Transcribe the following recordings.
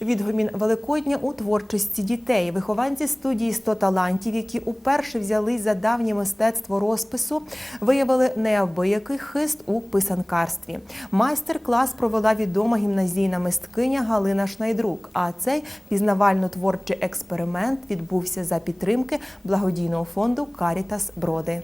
Відгомін Великодня у творчості дітей. Вихованці студії «100 талантів, які уперше взялись за давнє мистецтво розпису, виявили неабиякий хист у писанкарстві. Майстер-клас провела відома гімназійна мисткиня Галина Шнайдрук. А цей пізнавально-творчий експеримент відбувся за підтримки благодійного фонду Карітас Броди.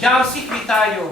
Я всіх вітаю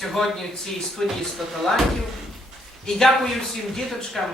сьогодні в цій студії 100 талантів і дякую всім діточкам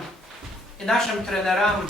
і нашим тренерам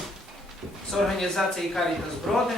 з організації Карітас Броди.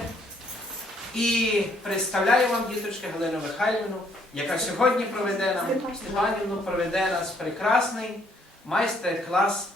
І представляю вам діточки Галину Михайлівну, яка сьогодні проведе нам Степанівну проведе нас прекрасний майстер-клас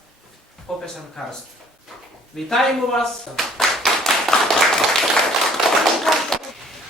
по писанкарству. Вітаємо вас!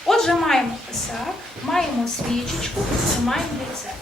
Отже, маємо писак, маємо свічечку маємо яйце.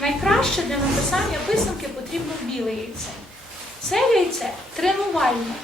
Найкраще для написання писанки потрібно біле яйце. Це яйце тренувальне.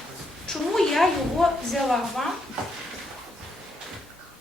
Чому я його взяла вам?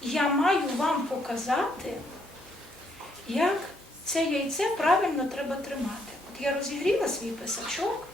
Я маю вам показати, як це яйце правильно треба тримати. От я розігріла свій писачок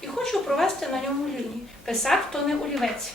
і хочу провести на ньому лінію. Писак то не олівець.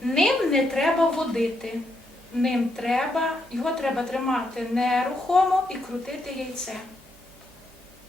Ним не треба водити. Ним треба, його треба тримати нерухомо і крутити яйце.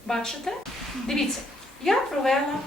Бачите? Дивіться, я провела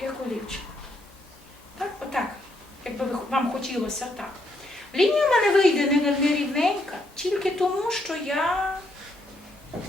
як олівчик. Так, отак. Якби вам хотілося так. Лінія в мене вийде не, не рівненька, тільки тому, що я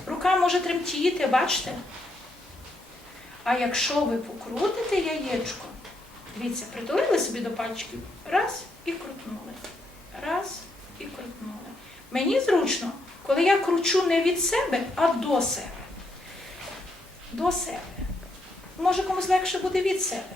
рука може тремтіти, бачите? А якщо ви покрутите яєчко, Дивіться, притулили собі до пальчиків, раз і крутнули. Раз і крутнули. Мені зручно, коли я кручу не від себе, а до себе. До себе. Може комусь легше буде від себе.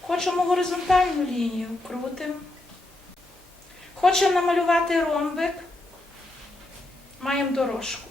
Хочемо горизонтальну лінію, крутимо. Хочемо намалювати ромбик, маємо дорожку.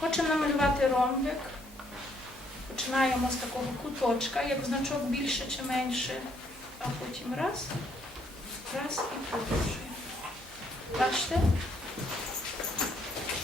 Хочемо намалювати ромбик, Починаємо з такого куточка, як значок більше чи менше, а потім раз, раз і продовжуємо. Бачите?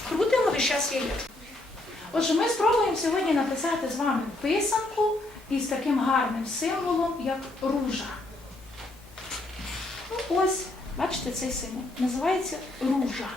Крутимо весь час яєчко. Отже, ми спробуємо сьогодні написати з вами писанку із таким гарним символом, як ружа. Ну, ось, бачите, цей символ. Називається ружа.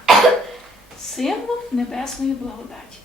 Символ небесної благодаті.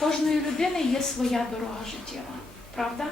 Кожної людини є своя дорога життєва, правда?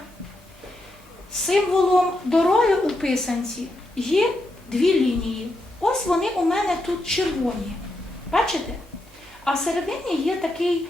Символом дороги у писанці є дві лінії. Ось вони у мене тут червоні. Бачите? А всередині є такий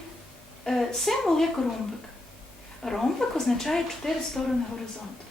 е, символ, як ромбик. Ромбик означає чотири сторони горизонту.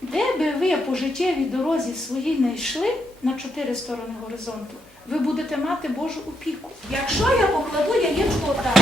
Де би ви по життєвій дорозі своїй не йшли на чотири сторони горизонту, ви будете мати Божу опіку. Якщо я покладу яєчко отак,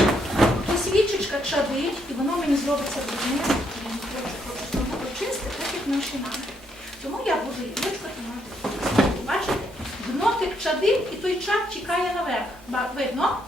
то свічечка чадить, і воно мені зробиться брудним, і мені треба просто почистити, так як наші наміри. Тому я буду яєчко тримати. Бачите? Чадить, і той чад тікає наверх. Видно?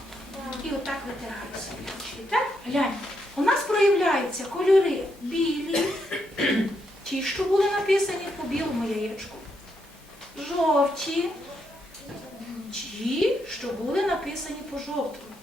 І отак витираю собі очі. Глянь. У нас проявляються кольори білі, ті, що були написані по білому яєчку. Жовті, ті, що були написані по жовтому.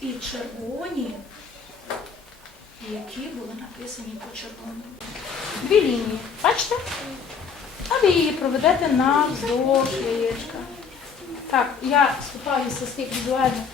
І червоні, які були написані по червоному. Дві лінії. Бачите? А ви її проведете навздовж яєчка. Так, я вступаюся з тих візуальних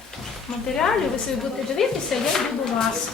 матеріалів, ви собі будете дивитися, я йду до вас.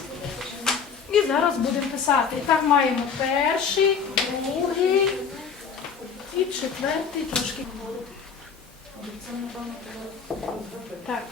І зараз будемо писати. І так маємо перший, другий і четвертий трошки. Так.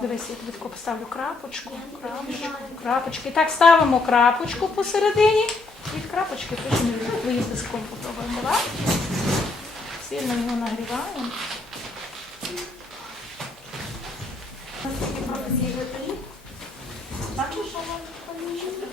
Дивись, я тобі поставлю крапочку, крапочку, крапочки. Так, ставимо крапочку посередині. Від крапочки потім твоїм писком попробуємо. Давай. Сильно його нагріваємо. Бачиш, воно що треба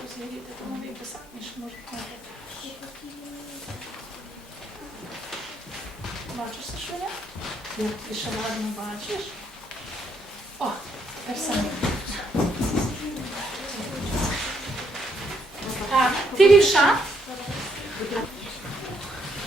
тому він писати, ніж може нагріти. Бачиш, Сашуня? Як ти ще ладно бачиш. О, тепер саме. Ти лівша?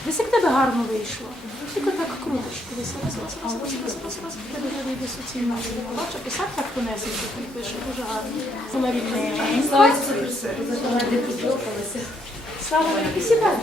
Десь як тебе гарно вийшло. Тільки так круточку. Раз, раз, раз, раз, раз, раз, раз, раз. Тебе вже йде суцільно. Бачу, писати так тонесенько він пише, дуже гарно. Вона рівненька. Слава Богу, сідай.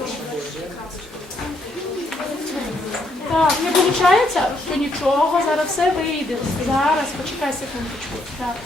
Так, не виходить, то нічого, зараз все вийде. Зараз, почекай секундочку. Так.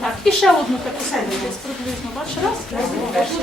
Так, і ще одну таку десь приблизно. Бачиш, раз?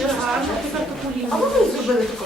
Дуже гарно, таку лінію. А вони зробили таку?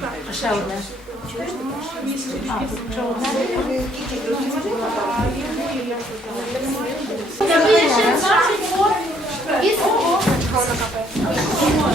Так, ще одне. А, тут ще одне.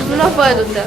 Воно видуте.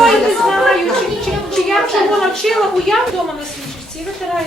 Ой, не знаю, чи, чи, чи я бо я вдома на свічці витираєш.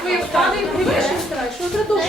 Твої встали і привиш і втираєш. Що треба дуже?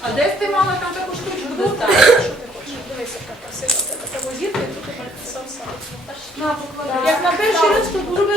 А де ти мала там таку штучку достати? Що ти хочеш? так, яка так, так, так, так, так, і тут так, так, так, Як на перший раз, то так, дурнину.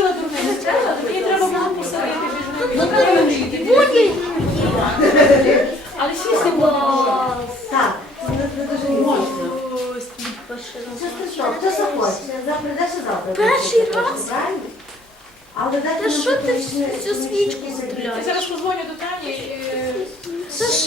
Але дайте Та мені що ти всю свічку точно Я стріляєш? зараз позвоню до Тані і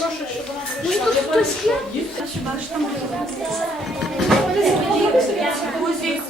прошу, щоб вона Ну прийшла. тут хтось є?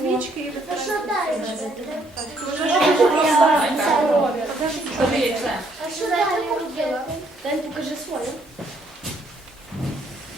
Свічки і А що далі робила? Дай покажи свою.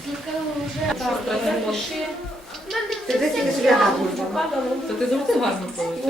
Тільки вже... Ти десь тільки собі гадку. Та ти завжди гарно поводиш.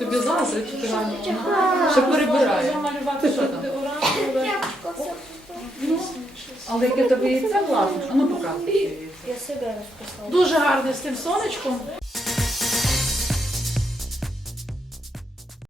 Це тобі заздрить, гарно. Ще перебирає. Малювати що там? оранжеве. Але яке тобі яйце власне? А ну показуй. Я себе розписала. Дуже гарне з тим сонечком.